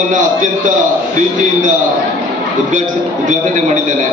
ಕಾರ್ಯಕ್ರಮವನ್ನ ಅತ್ಯಂತ ಪ್ರೀತಿಯಿಂದ ಉದ್ಘಾಟಿಸ, ಉದ್ಘಾಟನೆ ಮಾಡಿದ್ದೇನೆ.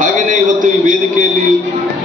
ಹಾಗೆಯೇ ಇವತ್ತು ಈ ವೇದಿಕೆಯಲ್ಲಿ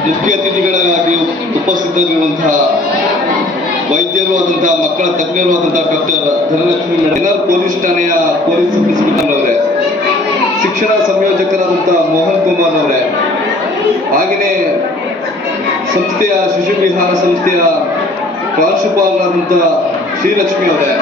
ಮುಖ್ಯ ಅತಿಥಿಗಳಾಗಿ ಉಪಸ್ಥಿತರಿರುವಂತಹ ವೈದ್ಯರು ಆದಂತಹ ಮಕ್ಕಳ ತಜ್ಞರು ಆದಂತಹ ಡಾಕ್ಟರ್ ಧನಲಕ್ಷ್ಮಿ ಮೇಡಮ್ ಪೊಲೀಸ್ ಠಾಣೆಯ ಪೊಲೀಸ್ ಅವರೇ, ಶಿಕ್ಷಣ ಸಂಯೋಜಕರಾದಂತಹ ಮೋಹನ್ ಕುಮಾರ್ ಅವರೇ, ಹಾಗೆಯೇ ಸಂಸ್ಥೆಯ ಶಿಶು ವಿಹಾರ ಸಂಸ್ಥೆಯ ಪ್ರಾಂಶುಪಾಲರಾದಂತಹ ಶ್ರೀಲಕ್ಷ್ಮಿ ಅವರೇ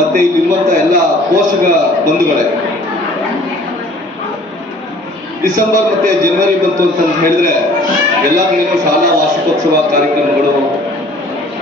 ಮತ್ತೆ ಇಲ್ಲಿರುವಂತಹ ಎಲ್ಲ ಪೋಷಕ ಬಂಧುಗಳೇ. ಡಿಸೆಂಬರ್ ಮತ್ತೆ ಜನವರಿ ಬಂತು ಅಂತ ಹೇಳಿದ್ರೆ ಎಲ್ಲ ಶಾಲಾ ವಾರ್ಷಿಕೋತ್ಸವ ಕಾರ್ಯಕ್ರಮಗಳು,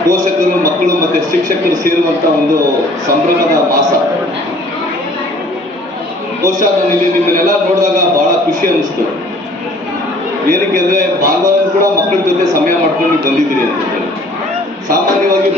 ಪೋಷಕರು, ಮಕ್ಕಳು ಮತ್ತೆ ಶಿಕ್ಷಕರು ಸೇರುವಂತ ಒಂದು ಸಂಭ್ರಮದ ಮಾಸ. ಬಹುಶಃ ಇಲ್ಲಿ ನಿಮ್ಮನ್ನೆಲ್ಲ ನೋಡಿದಾಗ ಬಹಳ ಖುಷಿ ಅನಿಸ್ತು ಏನಕ್ಕೆ ಅಂದ್ರೆ ಭಾನುವಾರ ಕೂಡ ಮಕ್ಕಳ ಜೊತೆ ಸಮಯ ಮಾಡ್ಕೊಂಡು ಬಂದಿದ್ದೀರಿ ಅಂತ.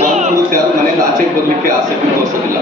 ಭಾನುವಾರ ಹೊತ್ತು ಯಾರು ಮನೆಯಿಂದ ಆಚೆಗೆ ಬರಲಿಕ್ಕೆ ಆಸಕ್ತಿ ತೋರಿಸೋದಿಲ್ಲ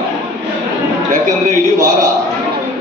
ಯಾಕಂದ್ರೆ ಇಡೀ ವಾರ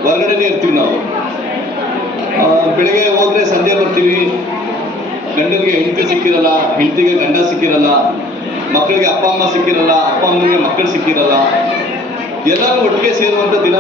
ಹೊರಗಡೆನೇ ಇರ್ತೀವಿ ನಾವು. ಬೆಳಿಗ್ಗೆ ಹೋದ್ರೆ ಸಂಜೆ ಬರ್ತೀವಿ. ಗಂಡನಿಗೆ ಹೆಂಡತಿ ಸಿಕ್ಕಿರಲ್ಲ, ಹೆಂಡತಿಗೆ ಗಂಡ ಸಿಕ್ಕಿರಲ್ಲ, ಮಕ್ಕಳಿಗೆ ಅಪ್ಪ, ಅಮ್ಮ ಸಿಕ್ಕಿರಲ್ಲ, ಅಪ್ಪ, ಅಮ್ಮನಿಗೆ ಮಕ್ಕಳು ಸಿಕ್ಕಿರಲ್ಲ. ಎಲ್ಲರೂ ಒಟ್ಟಿಗೆ ಸೇರುವಂತ ದಿನ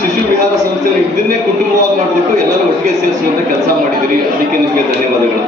ಶಿಶು ವಿಹಾರ ಸಂಸ್ಥೆಯಲ್ಲಿ ಇದನ್ನೇ ಕುಟುಂಬವಾಗಿ ಮಾಡಿಬಿಟ್ಟು ಎಲ್ಲರೂ ಒಟ್ಟಿಗೆ ಸೇರಿಸುವಂತ ಕೆಲಸ ಮಾಡಿದಿರಿ ಅದಕ್ಕೆ ನಿಮಗೆ ಧನ್ಯವಾದಗಳು.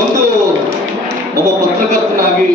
ಒಂದು ಒಬ್ಬ ಪತ್ರಕರ್ತನಾಗಿ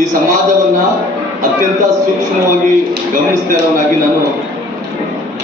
ಈ ಸಮಾಜವನ್ನ ಅತ್ಯಂತ ಸೂಕ್ಷ್ಮವಾಗಿ ಗಮನಿಸ್ತಾ ಇರೋನಾಗಿ ನಾನು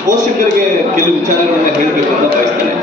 ಪೋಷಕರಿಗೆ ಕೆಲವು ವಿಚಾರಗಳನ್ನ ಹೇಳಬೇಕು ಅಂತ ಬಯಸ್ತೇನೆ.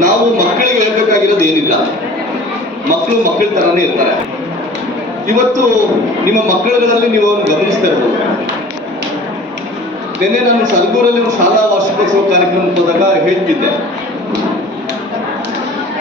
ನಾವು ಮಕ್ಕಳಿಗೆ ಹೇಳ್ಬೇಕಾಗಿರೋದು ಏನಿಲ್ಲ. ಮಕ್ಕಳು ಮಕ್ಕಳ ತರಾನೇ ಇರ್ತಾರೆ. ಇವತ್ತು ನಿಮ್ಮ ಮಕ್ಕಳಲ್ಲಿ ನೀವು ಅವ್ರನ್ನ ಗಮನಿಸ್ತಾ ಇರ್ಬೋದು. ನಿನ್ನೆ ನಾನು ಸರ್ಗೂರಲ್ಲಿ ಒಂದು ಶಾಲಾ ವಾರ್ಷಿಕೋತ್ಸವ ಕಾರ್ಯಕ್ರಮಕ್ಕೆ ಹೋದಾಗ ಹೇಳ್ತಿದ್ದೆ.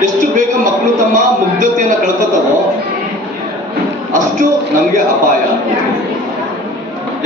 ಎಷ್ಟು ಬೇಗ ಮಕ್ಕಳು ತಮ್ಮ ಮುಗ್ಧತೆಯನ್ನು ಕಳ್ಕೊತಾರೋ ಅಷ್ಟು ನಮಗೆ ಅಪಾಯ.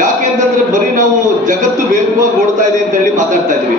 ಯಾಕೆ ಅಂತಂದ್ರೆ ಬರೀ ನಾವು ಜಗತ್ತು ವೇಗವಾಗಿ ಓಡ್ತಾ ಇದೆ ಅಂತ ಹೇಳಿ ಮಾತಾಡ್ತಾ ಇದೀವಿ.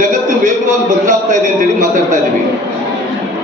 ಜಗತ್ತು ವೇಗವಾಗಿ ಬದಲಾಗ್ತಾ ಇದೆ ಅಂತ ಹೇಳಿ ಮಾತಾಡ್ತಾ ಇದೀವಿ.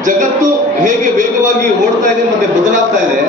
ಜಗತ್ತು ಹೇಗೆ ವೇಗವಾಗಿ ಓಡ್ತಾ ಇದೆ ಮತ್ತೆ ಬದಲಾಗ್ತಾ ಇದೆ,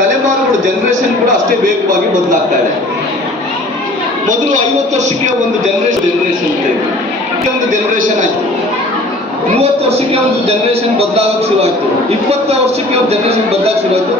ತಲೆಮಾರುಗಳು ಜನರೇಷನ್ ಕೂಡ ಅಷ್ಟೇ ವೇಗವಾಗಿ ಬದಲಾಗ್ತಾ ಇದೆ. ಮೊದಲು ಐವತ್ತು ವರ್ಷಕ್ಕೆ ಒಂದು ಜನರೇಷನ್ ಜನರೇಷನ್ ಒಂದು ಜನರೇಷನ್ ಆಯ್ತು. ಮೂವತ್ತು ವರ್ಷಕ್ಕೆ ಒಂದು ಜನರೇಷನ್ ಬದಲಾಗಕ್ಕೆ ಶುರು ಆಯ್ತು ಇಪ್ಪತ್ತು ವರ್ಷಕ್ಕೆ ಒಂದು ಜನರೇಷನ್ ಬದಲಾಗ ಶುರು ಆಯ್ತು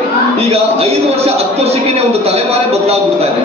ಈಗ ಐದು ವರ್ಷ, ಹತ್ತು ವರ್ಷಕ್ಕೆ ಒಂದು ತಲೆಮಾರೆ ಬದಲಾಗ್ಬಿಡ್ತಾ ಇದೆ.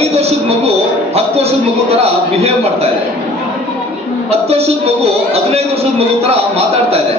ಐದು ವರ್ಷದ ಮಗು, ಹತ್ತು ವರ್ಷದ ಮಗು ತರ ಬಿಹೇವ್ ಮಾಡ್ತಾ ಇದೆ. ಹತ್ತು ವರ್ಷದ ಮಗು, ಹದಿನೈದು ವರ್ಷದ ಮಗು ತರ ಮಾತಾಡ್ತಾ ಇದೆ.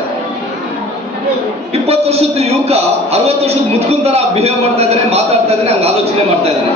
ಇಪ್ಪತ್ತು ವರ್ಷದ ಯುವಕ, ಅರವತ್ತು ವರ್ಷದ ಮುದ್ಕುನ್ ತರ ಬಿಹೇವ್ ಮಾಡ್ತಾ ಇದ್ದಾನೆ ಮಾತಾಡ್ತಾ ಇದ್ದಾನೆ ಹಂಗ ಆಲೋಚನೆ ಮಾಡ್ತಾ ಇದ್ದಾನೆ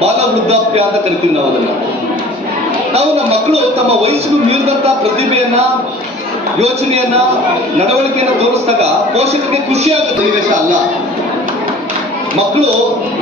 ಬಾಲ ವೃದ್ಧಾಪ್ಯ ಅಂತ ಕರಿತೀವಿ ನಾವು ಅದನ್ನ ನಾವು ನಮ್ಮ ಮಕ್ಕಳು ತಮ್ಮ ವಯಸ್ಸಿಗೂ ಮೀರಿದಂತ ಪ್ರತಿಭೆಯನ್ನ, ಯೋಚನೆಯನ್ನ, ನಡವಳಿಕೆಯನ್ನ ತೋರಿಸಿದಾಗ ಪೋಷಕರಿಗೆ ಖುಷಿ ಆಗುತ್ತೆ ನಿವೇಶ ಅಲ್ಲ. ಮಕ್ಕಳು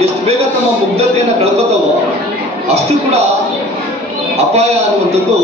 ಎಷ್ಟು ಬೇಗ ತಮ್ಮ ಮುಗ್ಧತೆಯನ್ನು ಕಳ್ಕೊತಾವೋ ಅಷ್ಟು ಕೂಡ ಅಪಾಯ ಅನ್ನುವಂಥದ್ದು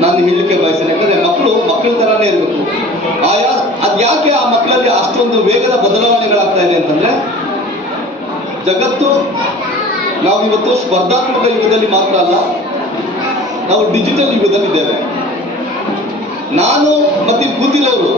ನಾನು ಹೇಳಲಿಕ್ಕೆ ಬಯಸ್ತೇನೆ. ಯಾಕಂದ್ರೆ ಮಕ್ಕಳು ಮಕ್ಕಳ ತರಾನೇ ಇರಬೇಕು. ಆಯಾ, ಅದ್ ಯಾಕೆ ಆ ಮಕ್ಕಳಲ್ಲಿ ಅಷ್ಟೊಂದು ವೇಗದ ಬದಲಾವಣೆಗಳಾಗ್ತಾ ಇದೆ ಅಂತಂದ್ರೆ, ಜಗತ್ತು ನಾವು ಇವತ್ತು ಸ್ಪರ್ಧಾತ್ಮಕ ಯುಗದಲ್ಲಿ ಮಾತ್ರ ಅಲ್ಲ ನಾವು ಡಿಜಿಟಲ್ ಯುಗದಲ್ಲಿದ್ದೇವೆ. ನಾನು ಮತ್ತೆ ಅವರು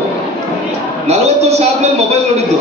ನಲವತ್ತು ವರ್ಷ ಆದ್ಮೇಲೆ ಮೊಬೈಲ್ ನೋಡಿದ್ದು.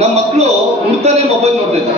ನಮ್ಮ ಮಕ್ಕಳು ಹುಡ್ತಾನೆ ಮೊಬೈಲ್ ನೋಡ್ತಾ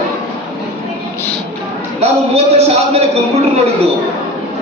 ನಾನು ಮೂವತ್ತು ವರ್ಷ ಆದ್ಮೇಲೆ ಕಂಪ್ಯೂಟರ್ ನೋಡಿದ್ದು.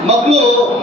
ಮಕ್ಕಳು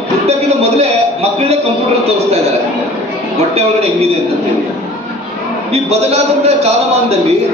ಹುಟ್ಟಕ್ಕಿಂತ ಮೊದಲೇ ಮಕ್ಕಳನ್ನೇ ಕಂಪ್ಯೂಟರ್ ತೋರಿಸ್ತಾ ಇದ್ದಾರೆ. ಹೊಟ್ಟೆ ಒಳಗಡೆ ಹೆಂಗಿದೆ ಅಂತ ಹೇಳಿ. ಈ ಬದಲಾದಂತ ಕಾಲಮಾನದಲ್ಲಿ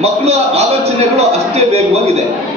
ಮಕ್ಕಳ ಆಲೋಚನೆಗಳು ಅಷ್ಟೇ ವೇಗವಾಗಿದೆ.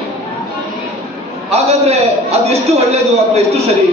ಹಾಗಾದ್ರೆ ಅದು ಎಷ್ಟು ಒಳ್ಳೇದು ಅಥವಾ ಎಷ್ಟು ಸರಿ?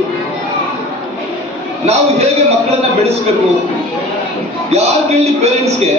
ನಾವು ಹೇಗೆ ಮಕ್ಕಳನ್ನ ಬೆಳೆಸ್ಬೇಕು? ಯಾರು ಕೇಳಿ ಪೇರೆಂಟ್ಸ್ಗೆ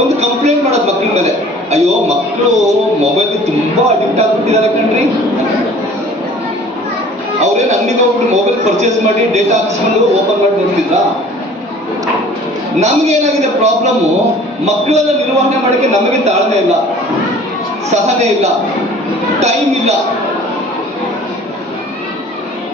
ಒಂದು ಕಂಪ್ಲೇಂಟ್ ಮಾಡೋದು ಮಕ್ಕಳ ಮೇಲೆ. ಅಯ್ಯೋ ಮಕ್ಕಳು ಮೊಬೈಲ್ ತುಂಬಾ ಅಡಿಕ್ಟ್ ಆಗ್ಬಿಟ್ಟಿದ್ದಾರೆ ಕಣ್ರಿ. ಅವ್ರೇನು ಅಂಗಡಿಗೆ ಹೋಗ್ಬಿಟ್ಟು ಮೊಬೈಲ್ ಪರ್ಚೇಸ್ ಮಾಡಿ ಡೇಟಾ ಹಾಕಿಸ್ಕೊಂಡು ಓಪನ್ ಮಾಡಿ ನೋಡ್ತಿದ್ರ? ನಮ್ಗೇನಾಗಿದೆ ಪ್ರಾಬ್ಲಮ್ಮು ಮಕ್ಕಳನ್ನ ನಿರ್ವಹಣೆ ಮಾಡೋಕ್ಕೆ ನಮಗೆ ತಾಳ್ಮೆ ಇಲ್ಲ. ಸಹನೆ ಇಲ್ಲ. ಟೈಮ್ ಇಲ್ಲ.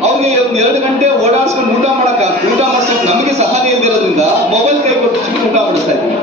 ಅವ್ರಿಗೆ ಒಂದು ಎರಡು ಗಂಟೆ ಓಡಾಡ್ಸ್ಕೊಂಡು ಊಟ ಮಾಡಕ್ಕ ಊಟ ಮಾಡಿಸ್ಕೊಂಡು ನಮಗೆ ಸಹನೆ ಇಲ್ದಿರೋದ್ರಿಂದ ಮೊಬೈಲ್ ಕೈ ಕೊಟ್ಟು ಊಟ ಮಾಡಿಸ್ತಾ ಇದ್ದೀವಿ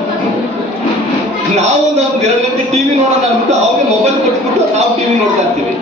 ನಾವು ಒಂದು ಎರಡು ಗಂಟೆ ಟಿವಿ ನೋಡೋಣ ಅಂದ್ಬಿಟ್ಟು ಅವ್ರಿಗೆ ಮೊಬೈಲ್ ಕೊಟ್ಬಿಟ್ಟು ನಾವು ಟಿವಿ ನೋಡ್ತಾ ಇರ್ತೀವಿ.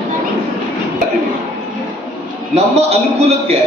ನಮ್ಮ ಅನುಕೂಲಕ್ಕೆ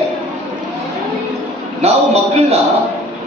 ನಾವು ಮಕ್ಕಳನ್ನ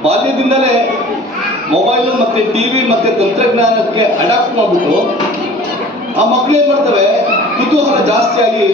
ಬಾಲ್ಯದಿಂದಲೇ ಮೊಬೈಲ್ ಮತ್ತೆ ಟಿವಿ ಮತ್ತೆ ತಂತ್ರಜ್ಞಾನಕ್ಕೆ ಅಡಾಪ್ಟ್ ಮಾಡ್ಬಿಟ್ಟು ಆ ಮಕ್ಕಳು ಏನ್ ಮಾಡ್ತವೆ, ಕುತೂಹಲ ಜಾಸ್ತಿಯಾಗಿ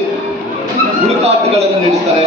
ಹುಡುಕಾಟಗಳನ್ನು ನಡೆಸ್ತಾರೆ,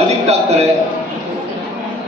ಅಡಿಕ್ಟ್ ಆಗ್ತಾರೆ.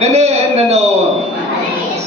ನೆನೆ ನಾನು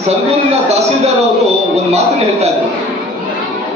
ಸರ್ಗೂರಿನ ತಹಸೀಲ್ದಾರ್ ಅವರು ಒಂದು ಮಾತನ್ನು ಹೇಳ್ತಾ ಇದ್ರು.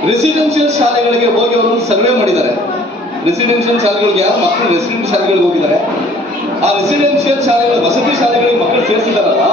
ರೆಸಿಡೆನ್ಷಿಯಲ್ ಶಾಲೆಗಳಿಗೆ ಹೋಗಿ ಅವರು ಸರ್ವೆ ಮಾಡಿದ್ದಾರೆ. ರೆಸಿಡೆನ್ಷಿಯಲ್ ಶಾಲೆಗಳಿಗೆ ಯಾರು ಮಕ್ಕಳು ರೆಸಿಡೆನ್ಷಿಯಲ್ ಶಾಲೆಗಳಿಗೆ ಹೋಗಿದ್ದಾರೆ? ಆ ರೆಸಿಡೆನ್ಷಿಯಲ್ ಶಾಲೆಗಳು, ವಸತಿ ಶಾಲೆಗಳಿಗೆ ಮಕ್ಕಳು ಸೇರಿಸಿದಾರಲ್ಲ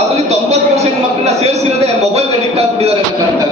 ಅದರಲ್ಲಿ ತೊಂಬತ್ತು ಪರ್ಸೆಂಟ್ ಮಕ್ಕಳನ್ನ ಸೇರಿಸಿರೋದೇ ಮೊಬೈಲ್ ಅಡಿಕ್ಟ್ ಆಗ್ಬಿಟ್ಟಿದ್ದಾರೆ ಅಂತ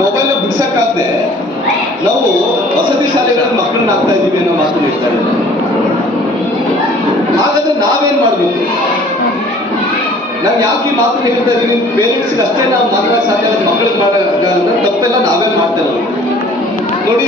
ಮೊಬೈಲ್ ಬಿಡ್ಸಕ್ಕಾಗದೆ ನಾವು ವಸತಿ ಶಾಲೆಗಳಲ್ಲಿ ಮಕ್ಕಳನ್ನ ಹಾಕ್ತಾ ಇದೀವಿ ಅನ್ನೋ ಮಾತು ಹೇಳ್ತಾರೆ ಹಾಗಾದ್ರೆ ನಾವೇನ್ ಮಾಡ್ಬೇಕು? ನಾವು ಯಾಕೆ ಈ ಮಾತು ಹೇಳ್ತಾ ಇದೀವಿ ಪೇರೆಂಟ್ಸ್ಗೆ ಅಷ್ಟೇ ನಾವು ಮಾತ್ರ ಸಾಧ್ಯ ಮಕ್ಕಳಿಗೆ ಮಾಡೋದ್ರೆ ತಪ್ಪೆಲ್ಲ ನಾವೇ ಮಾಡ್ತಾ ನೋಡಿ,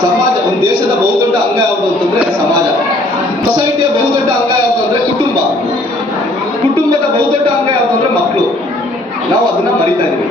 ಸಮಾಜ, ಒಂದು ದೇಶದ ಬಹುದೊಡ್ಡ ಅಂಗ ಯಾವುದು ಅಂತಂದ್ರೆ ಸಮಾಜ. ಸೊಸೈಟಿಯ ಬಹುದೊಡ್ಡ ಅಂಗ ಯಾವುದು ಅಂದ್ರೆ ಕುಟುಂಬ. ಕುಟುಂಬದ ಬಹುದೊಡ್ಡ ಅಂಗ ಯಾವುದು ಅಂದ್ರೆ ಮಕ್ಕಳು ನಾವು ಅದನ್ನ ಮರಿತಾ ಇದೀವಿ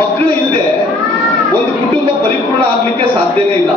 ಮಕ್ಕಳು ಇಲ್ಲದೆ ಒಂದು ಕುಟುಂಬ ಪರಿಪೂರ್ಣ ಆಗ್ಲಿಕ್ಕೆ ಸಾಧ್ಯನೇ ಇಲ್ಲ.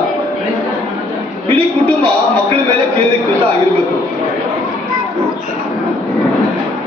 ಇಡೀ ಕುಟುಂಬ ಮಕ್ಕಳ ಮೇಲೆ ಕೇಂದ್ರೀಕೃತ ಆಗಿರ್ಬೇಕು.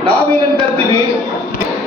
ನಾವೇನಂತ ಇರ್ತೀವಿ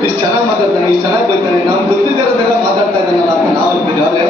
ಇಷ್ಟು ಚೆನ್ನಾಗಿ ಮಾತಾಡ್ತಾನೆ, ಇಷ್ಟು ಚೆನ್ನಾಗಿ ಬೈತಾನೆ. ನಮ್ಗೆ ಗೊತ್ತಿದ್ದೆಲ್ಲ ಮಾತಾಡ್ತಾ ಇದ್ದಾನಲ್ಲ ಅಂತ ನಾವು ಅಂತೀವಿ ಆದ್ರೆ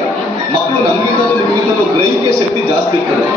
ಮಕ್ಕಳು ನಮ್ಗಿಂತಲೂ ನಿಮ್ಗಿಂತಲೂ ಗ್ರಹಿಕೆ ಶಕ್ತಿ ಜಾಸ್ತಿ ಇರ್ತದೆ.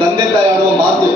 ತಂದೆ ತಾಯಿ ಆಡುವ ಮಾತು,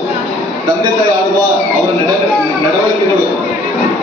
ತಂದೆ ತಾಯಿ ಆಡುವ ಅವರ ನಡ ನಡವಳಿಕೆಗಳು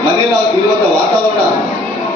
ಮನೆಯಲ್ಲಿ ಇರುವಂತ ವಾತಾವರಣ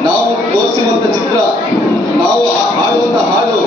ನಾವು ತೋರಿಸುವಂತ ಚಿತ್ರ, ನಾವು ಹಾಡುವಂಥ ಹಾಡು,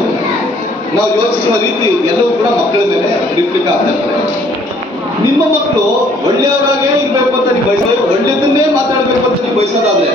ನಾವು ಯೋಚಿಸುವ ರೀತಿ ಎಲ್ಲವೂ ಕೂಡ ಮಕ್ಕಳ ಮೇಲೆ ರಿಪ್ಲಿಕ್ ಆಗ್ತಾ ನಿಮ್ಮ ಮಕ್ಕಳು ಒಳ್ಳೆಯವರಾಗೇ ಇರ್ಬೇಕು ಅಂತ ನೀವು ಬಯಸೋದು ಒಳ್ಳೆಯದನ್ನೇ ಮಾತಾಡ್ಬೇಕು ಅಂತ ನೀವು ಬಯಸೋದಾದ್ರೆ,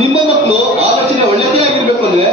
ನಿಮ್ಮ ಮಕ್ಕಳು ಆಲೋಚನೆ ಒಳ್ಳೆಯದೇ ಆಗಿರ್ಬೇಕು ಅಂದ್ರೆ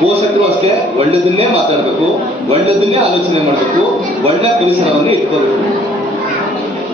ಪೋಷಕರು ಅಷ್ಟೇ ಒಳ್ಳೆಯದನ್ನೇ ಮಾತಾಡ್ಬೇಕು ಒಳ್ಳೆಯದನ್ನೇ ಆಲೋಚನೆ ಮಾಡಬೇಕು, ಒಳ್ಳೆ ಪರಿಸರವನ್ನು ಇಟ್ಕೋಬೇಕು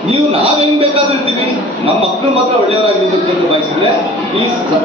ನೀವು ನಾವ್ ಹೆಂಗ್ ಬೇಕಾದ್ರೂ ಇರ್ತೀವಿ ನಮ್ಮ ಮಕ್ಕಳು ಮಾತ್ರ ಒಳ್ಳೆಯವರಾಗಿರ್ಬೇಕು ಅಂತ ಬಯಸಿದ್ರೆ ಈ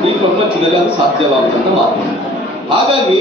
ಈ ಪ್ರಪಂಚದಲ್ಲಿ ಅದು ಸಾಧ್ಯವಾಗುತ್ತಂತ ಮಾತು. ಹಾಗಾಗಿ,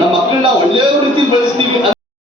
ನಮ್ಮ ಮಕ್ಕಳನ್ನ ಒಳ್ಳೆಯ ರೀತಿ ಬೆಳೆಸ್ತೀವಿ